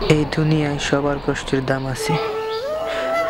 এই দুনিয়ায় সবার কষ্টের দাম আছে।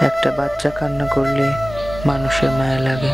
একটা বাচ্চা কান্না করলে মানুষের মায়া লাগে।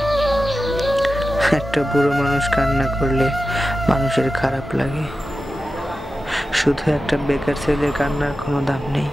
একটা বুড়ো মানুষ কান্না করলে মানুষের খারাপ লাগে। শুধু একটা বেকার ছেলের কান্নার কোনো দাম নেই।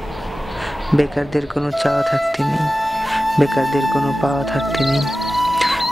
বেকারদের কোনো চাওয়া থাকতে নেই। বেকারদের কোনো পাওয়া থাকতে নেই।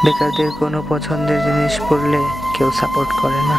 বেকারদের কোনো পছন্দের জিনিস পড়লে কেউ সাপোর্ট করে না।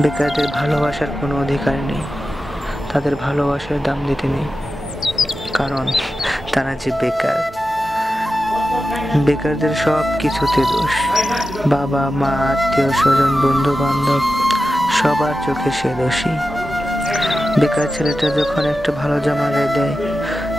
বেকারদের ভালোবাসার কোনো অধিকার নেই। তাদের ভালোবাসার দাম দিতে নেই। কারণ তারা যে বেকার। বেকারদের সব কিছুতে দোষ। বাবা, মা, আত্মীয়, স্বজন বন্ধু বান্ধব সবার চোখে সে দোষী। বেকার ছেলেটা যখন একটা ভালো জামা গায়ে দেয়,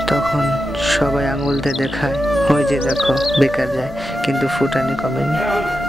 তখন সবাই আঙুল দিয়ে দেখায়, ওই যে দেখো, বেকার যায়। কিন্তু ফুটানি কমেনি।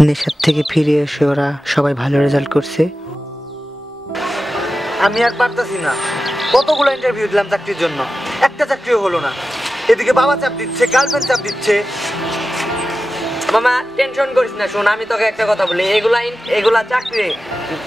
নেশার থেকে ফিরে এসে ওরা সবাই ভালো রেজাল্ট করছে। আমি আর পারতাছি না। কতগুলো ইন্টারভিউ দিলাম চাকরির জন্য? একটা চাকরিও হলো না। এদিকে বাবা চাপ দিচ্ছে গার্লফ্রেন্ড চাপ দিচ্ছে। মামা টেনশন করিস না শোন আমি তোকে একটা কথা বলি। এগুলা এগুলা চাকরি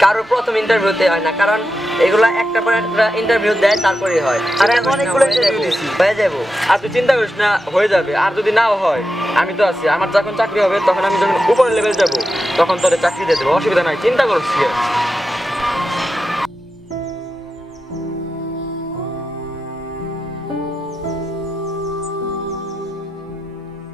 কারোর প্রথম ইন্টারভিউতে হয় না কারণ এগুলা একটা পর একটা ইন্টারভিউ দেয় তারপরেই হয়। আর অনেকগুলো হয়ে। হয়ে যাব। আর তুই চিন্তা করিস না হয়ে যাবে। আর যদি নাও হয় আমি তো আছি আমার যখন চাকরি হবে তখন আমি যখন উপরের লেভেল যাব তখন তোদের চাকরি দিয়ে দেবো অসুবিধা নাই চিন্তা করছি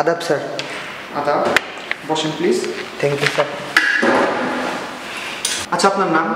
আদাব স্যার আদা বসেন প্লিজ থ্যাংক ইউ স্যার আচ্ছা আপনার নাম?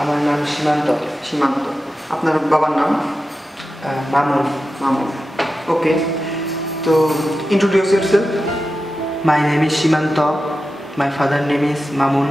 আমার নাম সীমান্ত। সীমান্ত। আপনার বাবার নাম? মামুন। মামুন। ওকে তো introduce yourself my name is Seemanta. My father name is Mamun.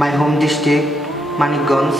My home district Manikganj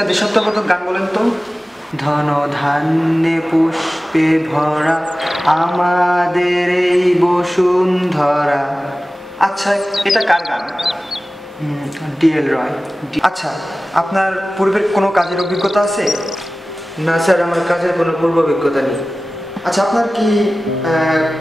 একটা দেশাত্মবোধক গান বলেন তো। ধন ধান্যে পুষ্পে ভরা আমাদের এই বসুন্ধরা। আচ্ছা এটা কার গান? D L Roy. আচ্ছা আপনার পূর্বের কোনো কাজের অভিজ্ঞতা আছে? না স্যার আমার কাজের কোনো পূর্ব অভিজ্ঞতা নেই। আচ্ছা আপনার কি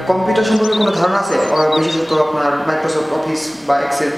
কম্পিউটার সম্পর্কে কোনো ধারণা আছে? বিশেষত আপনার মাইক্রোসফট অফিস বা এক্সেল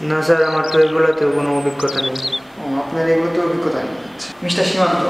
না স্যার আমার তো এগুলোতে কোনো অভিজ্ঞতা নেই। ও আপনার এগুলো তো অভিজ্ঞতা নেই? মিস্টার সীমান্ত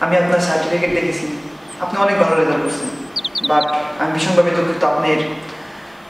আমি আপনার সার্টিফিকেট দেখেছি। আপনি অনেক ভালো রেজাল্ট করছেন। বাট আমি ভীষণভাবে দুঃখিত আপনার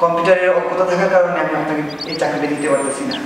কম্পিউটারের অজ্ঞতা থাকার কারণে আমি আপনাকে এই চাকরিটা দিতে পারতেছি না।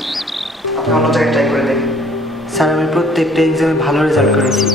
আপনি অন্য জায়গায় ট্রাই করে দেখেন। স্যার আমি প্রত্যেকটা এক্সামে ভালো রেজাল্ট করেছি।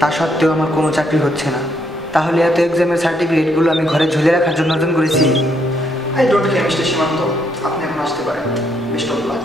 তা সত্ত্বেও আমার কোনো চাকরি হচ্ছে না। তাহলে এত এক্সামের সার্টিফিকেটগুলো আমি ঘরে ঝুলে রাখার জন্য অর্জন করেছি? আই ডোন্ট কেয়ার মিস্টার সীমান্ত। আপনি এখন আসতে পারেন বেস্ট অফ লাক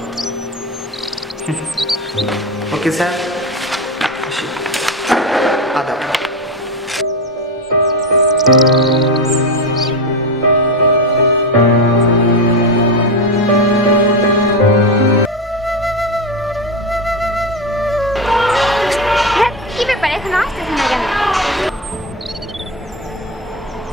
ওকে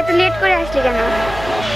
এত লেট করে আসলে কেন?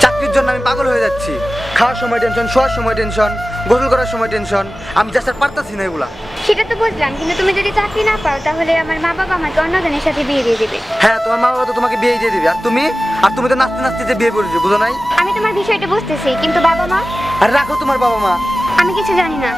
চাকরির জন্য আমি পাগল হয়ে যাচ্ছি। খাওয়ার সময় টেনশন শোয়ার সময় টেনশন গোসল করার সময় টেনশন আমি জাস্ট আর পারতাছি না এগুলা। সেটা তো বুঝলাম কিন্তু তুমি যদি চাকরি না পাও তাহলে আমার মা বাবা আমাকে অন্যজনের সাথে বিয়ে দিয়ে দেবে। হ্যাঁ তোমার মা বাবা তো তোমাকে বিয়ে দিয়ে দিবে। আর তুমি? আর তুমি তো নাচতে নাচতে যে বিয়ে করেছ বুঝো নাই? আমি তোমার বিষয়টা বুঝতেছি কিন্তু বাবা মা? আর রাখো তোমার বাবা মা। আমি কিছু জানি না।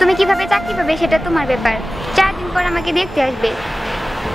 তুমি কীভাবে চাকরি পাবে সেটা তোমার ব্যাপার। চার দিন পর আমাকে দেখতে আসবে।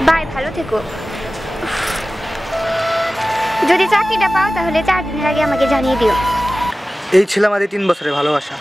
বাই ভালো থেকো। যদি চাকরিটা পাও, তাহলে চার দিনের আগে আমাকে জানিয়ে দিও। এই ছিল আমাদের তিন বছরের ভালোবাসা।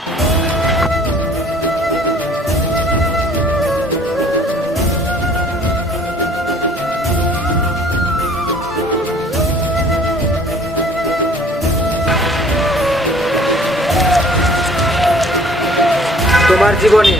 তোমার জীবনে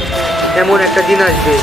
এমন একটা দিন আসবে,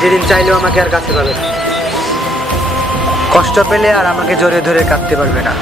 যেদিন চাইলেও আমাকে আর কাছে পাবে না। কষ্ট পেলে আর আমাকে জোরে ধরে কাঁদতে পারবে না।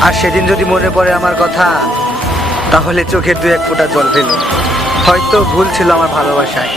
আর সেদিন যদি মনে পড়ে আমার কথা, তাহলে চোখের দু এক ফোঁটা জল ফেলো হয়তো ভুল ছিল আমার ভালোবাসায়।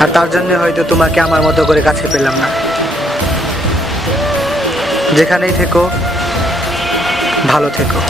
আর তার জন্য হয়তো তোমাকে আমার মতো করে কাছে পেলাম না। যেখানেই থেকো, ভালো থেকো।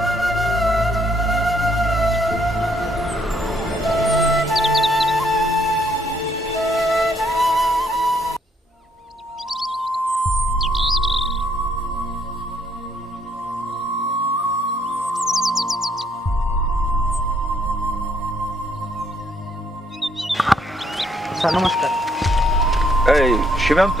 সীমান্ত।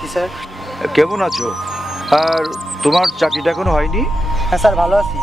কি স্যার। কেমন আছো? আর তোমার চাকরিটা এখনও হয়নি? হ্যাঁ স্যার ভালো আছি।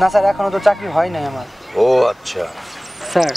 না স্যার এখনও তো চাকরি হয় নাই আমার। ও আচ্ছা। স্যার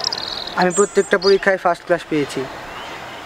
আমি প্রত্যেকটা পরীক্ষায় ফার্স্ট ক্লাস পেয়েছি।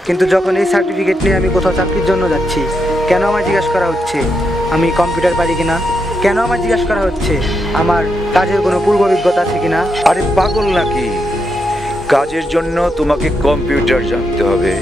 কিন্তু যখন এই সার্টিফিকেট নিয়ে আমি কোথাও চাকরির জন্য যাচ্ছি কেন আমার জিজ্ঞাসা করা হচ্ছে? আমি কম্পিউটার পারি কিনা? কেন আমার জিজ্ঞাসা করা হচ্ছে? আমার কাজের কোনো পূর্ব অভিজ্ঞতা আছে কিনা? আরে পাগল নাকি? কাজের জন্য তোমাকে কম্পিউটার জানতে হবে।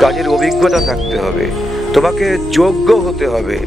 কাজের অভিজ্ঞতা থাকতে হবে। তোমাকে যোগ্য হতে হবে।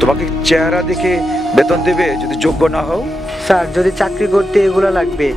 তোমাকে চেহারা দেখে বেতন দেবে যদি যোগ্য না হও। স্যার যদি চাকরি করতে এগুলো লাগবে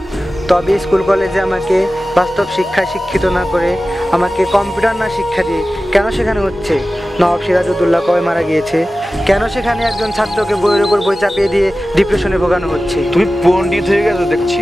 তবে স্কুল কলেজে আমাকে বাস্তব শিক্ষায় শিক্ষিত না করে আমাকে কম্পিউটার না শিক্ষা দিয়ে কেন সেখানে হচ্ছে? নবাব সিরাজউদ্দৌলা কবে মারা গিয়েছে? কেন সেখানে একজন ছাত্রকে বইয়ের উপর বই চাপিয়ে দিয়ে ডিপ্রেশনে ভোগানো হচ্ছে? তুমি পণ্ডিত হয়ে গেছো দেখছি।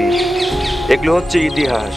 এগুলো হচ্ছে ইতিহাস।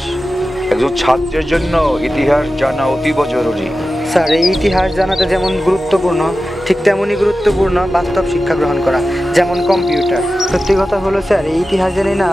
একজন ছাত্রের জন্য ইতিহাস জানা অতীব জরুরি। স্যার এই ইতিহাস জানাতে যেমন গুরুত্বপূর্ণ ঠিক তেমনই গুরুত্বপূর্ণ বাস্তব শিক্ষা গ্রহণ করা যেমন কম্পিউটার। সত্যি কথা হলো স্যার এই ইতিহাস জেনে না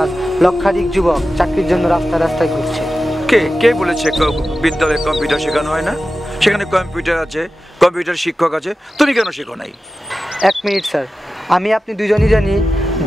লক্ষাধিক যুবক চাকরির জন্য রাস্তায় রাস্তায় ঘুরছে। কে কে বলেছে বিদ্যালয়ে কম্পিউটার শেখানো হয় না? সেখানে কম্পিউটার আছে কম্পিউটার শিক্ষক আছে তুমি কেন শেখো নাই? এক মিনিট স্যার। আমি আপনি দুজনই জানি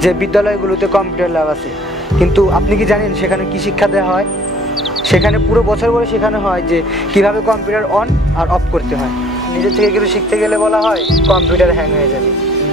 যে বিদ্যালয়গুলোতে কম্পিউটার ল্যাব আছে। কিন্তু আপনি কি জানেন সেখানে কি শিক্ষা দেওয়া হয়? সেখানে পুরো বছর বলে শেখানো হয় যে কীভাবে কম্পিউটার অন আর অফ করতে হয়। নিজের থেকে কিছু শিখতে গেলে বলা হয় কম্পিউটার হ্যাং হয়ে যাবে।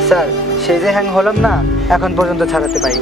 স্যার সেই যে হ্যাং হলাম না এখন পর্যন্ত ছাড়াতে পারি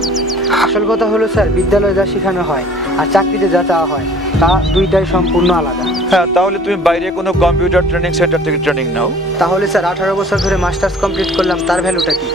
আসল কথা হলো স্যার বিদ্যালয়ে যা শেখানো হয় আর চাকরিতে যা চাওয়া হয় তা দুইটাই সম্পূর্ণ আলাদা। হ্যাঁ তাহলে তুমি বাইরে কোনো কম্পিউটার ট্রেনিং সেন্টার থেকে ট্রেনিং নাও। তাহলে স্যার আঠারো বছর ধরে মাস্টার্স কমপ্লিট করলাম তার ভ্যালুটা কি?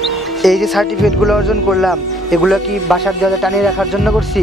এই যে সার্টিফিকেটগুলো অর্জন করলাম এগুলো কি বাসার দেওয়ালে টানিয়ে রাখার জন্য করছি?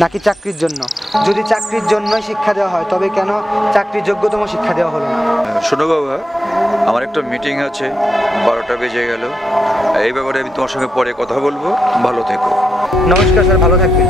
নাকি চাকরির জন্য? যদি চাকরির জন্যই শিক্ষা দেওয়া হয় তবে কেন চাকরির যোগ্যতম শিক্ষা দেওয়া হলো না? শোনো বাবা আমার একটা মিটিং আছে বারোটা বেজে গেল। এই ব্যাপারে আমি তোমার সঙ্গে পরে কথা বলব। ভালো থেকো। নমস্কার স্যার ভালো থাকবেন।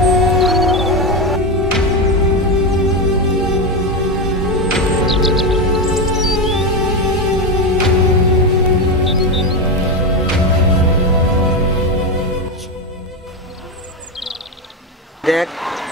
দেখ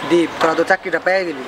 দীপ তোরা তো চাকরিটা পেয়ে গেলি।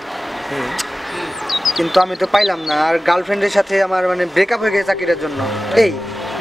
কিন্তু আমি তো পাইলাম না আর গার্লফ্রেন্ডের সাথে আমার মানে ব্রেকআপ হয়ে গেছে চাকরিটার জন্য। এই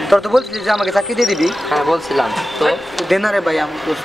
তোরা তো বলছিলি যে আমাকে চাকরি দিয়ে দিবি। হ্যাঁ বলছিলাম। তো? তো দে না রে ভাই আমি তো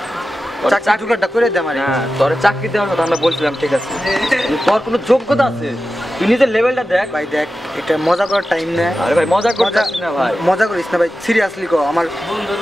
চাকরি চাকরি- জোগাড়টা করে দে আমার। হ্যাঁ তোর চাকরি দেওয়ার কথা আমরা বলছিলাম ঠিক আছে। তোর কোনো যোগ্যতা আছে? তুই নিজের লেভেলটা দেখ। ভাই দেখ এটা মজা করার টাইম আরে ভাই মজা করছিস না ভাই। মজা করিস না ভাই সিরিয়াসলি কো আমার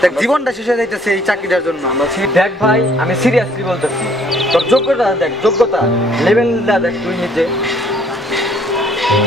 দেখ জীবনটা শেষ হয়ে যাইতেছে এই চাকরিটার জন্য। দেখ ভাই আমি সিরিয়াসলি বলতেছি। তোর যোগ্যতা দেখ যোগ্যতা লেভেলটা দেখ তুই নিজে।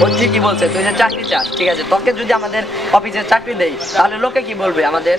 ও ঠিকই বলছে তুই যে চাকরি চাস ঠিক আছে তোকে যদি আমাদের অফিসে চাকরি দেই তাহলে লোকে কি বলবে? আমাদের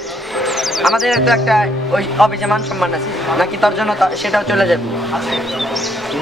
আমাদের তো একটা ওই অফিসে মান সম্মান আছে নাকি তোর জন্য সেটাও চলে যাবে?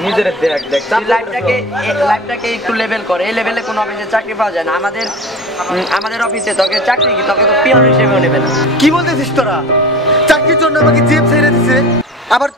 নিজের দেখ দেখ লাইফটাকে লাইফটাকে একটু লেভেল করে এই লেভেলে কোনো অফিসে চাকরি পাওয়া যায় না আমাদের আমাদের অফিসে তোকে চাকরি কি তোকে তো পিয়ন হিসেবেও নেবে না। কি বলতেছিস তোরা? চাকরির জন্য আমাকে জেব ছেড়ে দিছে। আবার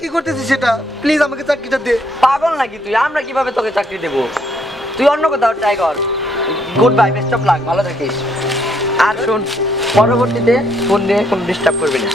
কি করতেছিস সেটা? প্লিজ আমাকে চাকরিটা দে। পাগল নাকি তুই? আমরা কীভাবে তোকে চাকরি দেব? তুই অন্য কোথাও ট্রাই কর। Good bye best of luck ভালো থাকিস। আর শোন, পরবর্তীতে ফোন নিয়ে কোনো ডিস্টার্ব করবি না।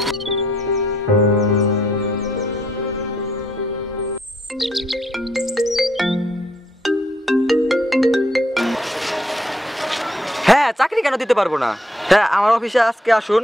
হ্যাঁ চাকরি কেন দিতে পারব না? হ্যাঁ আমার অফিসে আজকে আসুন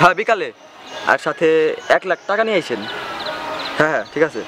হ্যাঁ বিকালে। আর সাথে এক লাখ টাকা নিয়ে আসেন। হ্যাঁ হ্যাঁ ঠিক আছে।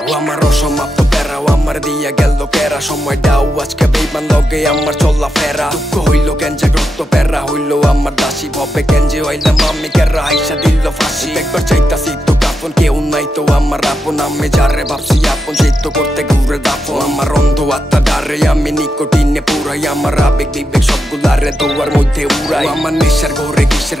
ও আমার অসমাপ্ত প্যারাও আমার দিয়া গেল প্যারা। সময় ডাও আজকে বেইমান লগে আমার চল্লা ফেরা দুঃখ হইল গেঞ্জা রক্ত প্যারা হইল আমার দাসী। ভবে গেঞ্জে হইলাম আমি কেরা হাইসা দিল ফাঁসি। একবার চাইতাছি তো কাপন কেউ নাই তো আমার আপন আমি যারে ভাবছি আপন সেই তো করতে ঘুরে দাফন আমার অন্ধ আত্মা ডারে আমি নিকটিনে পুরাই আমার আবেগ বিবেক সবগুলারে দোয়ার মধ্যে উড়াই আমার নেশার ঘরে কিসের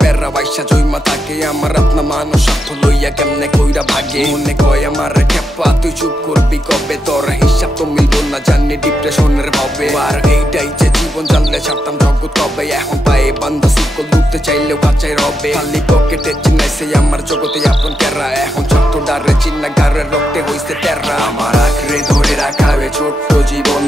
প্যারা বাইসা জৈমা থাকে আমার আপনা মানুষ স্বার্থ লইয়া কেমনে কইরা ভাগে মনে কয় আমার খেপা তুই চুপ করবি কবে তোর হিসাব তো মিলবো না জানি ডিপ্রেশনের ভাবে আর এইটাই যে জীবন জানলে ছাড়তাম জগৎ কবে এখন পায়ে বান্ধা শিকল লুটতে চাইলেও কাচাই রবে খালি পকেটে চিনাইছে আমার জগতে আপন কেরা এখন ছোট্ট ডারে চিন্না গারে রক্তে হইছে তেরা আমার আখরে ধরে রাখা এ ছোট্ট জীবন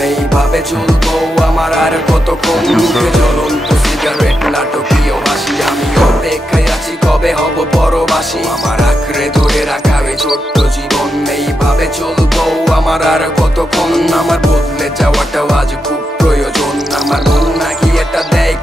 নেই ভাবে চলবো আমার আর কতক্ষণ মুখে জ্বলন্ত সিগারেট নাটকীয় হাসি আমি অপেক্ষায় আছি কবে হব পরবাসী আমার আখরে ধরে রাখা এ ছোট্ট জীবন এইভাবে চলবো আমার আর কতক্ষণ আমার বদলে যাওয়াটাও আজ খুব প্রয়োজন আমার মন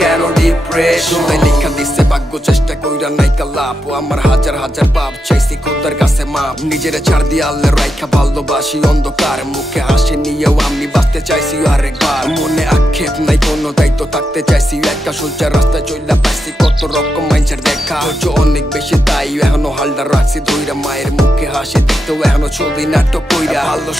কেন ডিপ্রেশন লেখা দিচ্ছে ভাগ্য, চেষ্টা কইরা নাই লাভ ও আমার হাজার হাজার পাপ, চাইছি খোদার কাছে মাপ। নিজেরে ছাড় দিয়ে আল্লে রাইখা ভালোবাসি অন্ধকার। মুখে হাসি নিয়েও আমি বাঁচতে চাইছি আরেকবার। মনে আক্ষেপ নাই কোনো দায়িত্ব থাকতে চাইছি একা সোজা রাস্তায় চইলা পাইছি কত রকম মাইন্সের দেখা। ধৈর্য অনেক বেশি তাই এখনও হালদার রাখছি ধইরা মায়ের মুখে হাসি দেখতেও এখনও ছবি, নাটক কইরা। ভালো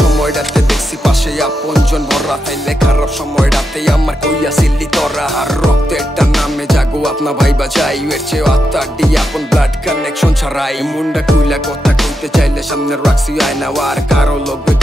সময়টাতে দেখছি পাশে আপন জন ভরা তাইলে খারাপ সময়টাতে আমার কইয়া সিল্লি তরা। আর রক্তেরটা নামে জাগো, আপনা ভাই বাজাই এর চেয়ে আত্মা ডি আপন ব্লাড কানেকশন ছাড়াই। মুন্ডা কুইলা কথা কইতে চাইলে সামনে রাখছি আয়না। আর কারও লোভে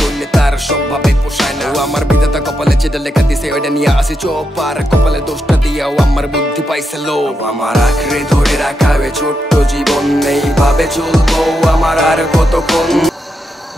যেটা লেখা দিছে ওইটা নিয়ে আসি চোপ আর কপালে দোষটা দিয়াও আমার বুদ্ধি পাইছে লোভ। আমার আখরে ধরে রাখা এ ছোট্ট জীবন এইভাবে চলবো আমার আর কতক্ষণ?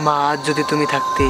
মা আজ যদি তুমি থাকতে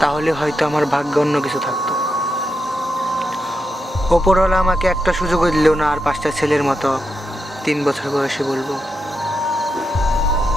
তাহলে হয়তো আমার ভাগ্য অন্য কিছু থাকতো। ওপরওয়ালা আমাকে একটা সুযোগও দিল না আর পাঁচটা ছেলের মতো তিন বছর বয়সে বলব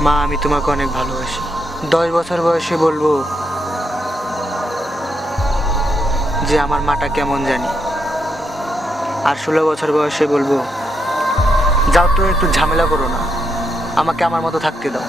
মা আমি তোমাকে অনেক ভালোবাসি। দশ বছর বয়সে বলব যে আমার মাটা কেমন জানি। আর ষোলো বছর বয়সে বলব, যাও তো একটু ঝামেলা করো না, আমাকে আমার মতো থাকতে দাও।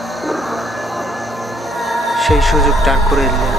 সেই সুযোগটা আর করে দিলে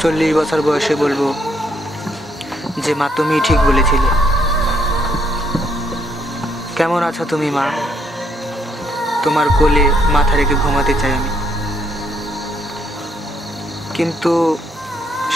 চল্লিশ বছর বয়সে বলব, যে মা তুমি ঠিক বলেছিলে। কেমন আছো তুমি মা? তোমার কোলে মাথা রেখে ঘুমাতে চাই আমি। কিন্তু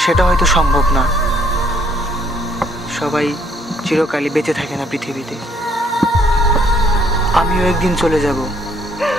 সেটা হয়তো সম্ভব না। সবাই চিরকালই বেঁচে থাকে না পৃথিবীতে। আমিও একদিন চলে যাব,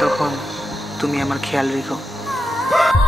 তখন তুমি আমার খেয়াল রেখো।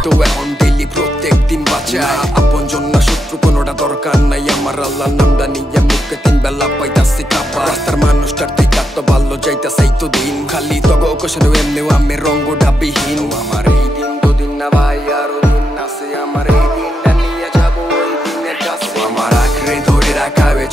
তো এখন ডেলি প্রত্যেক দিন বাঁচায় আপন জন্য শত্রু, কোনোটা দরকার নাই। আমার আল্লাহ নামটা নিয়ে মুখে তিন বেলা পাইতাছি কাপা রাস্তার মানুষটার তুই কাত ভালো যাইতাছে তো দিন। খালি তগ কোশন এমনিও আমি রঙ্গ ডাবিহীন আমার এই দিন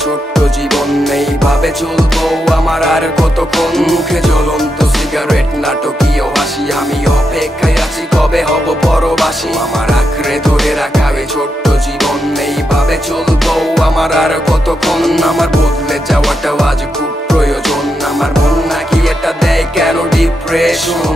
ছোট্ট জীবন নেই ভাবে চলবো। আমার আর কতক্ষণ মুখে জ্বলন্ত সিগারেট নাটকীয় হাসি? আমি অপেক্ষায় আছি, কবে হব পরবাসী? আমার আঁকড়ে ধরে রাখা ছোট্ট জীবন নেই ভাবে চলবো। আমার আর কতক্ষণ আমার বদলে যাওয়াটাও আজ খুব প্রয়োজন। আমার মন নাকি এটা দেয় কেন ডিপ্রেশন